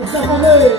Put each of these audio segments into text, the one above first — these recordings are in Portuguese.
Essa família.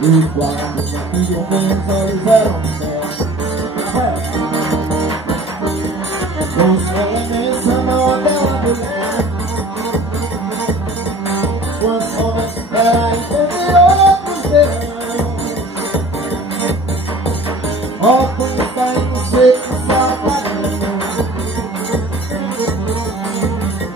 E quando viu com os olhos eram céu Os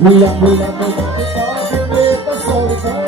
Mula, mula, mula, que bonita solidão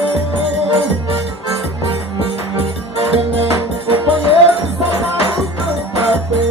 Ganhei um companheiro, saudade não bateu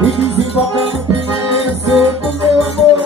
E desembocando primeiro do meu amor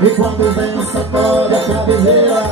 E quando vem o sacola pra viveira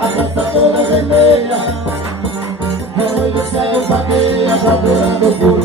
A festa toda vermelha Mãe do céu vagueia procurando por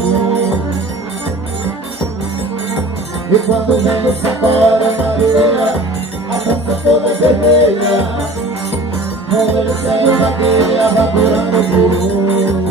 e quando o sacora marinheira A dança toda vermelha. Mãe do céu vagueia procurando por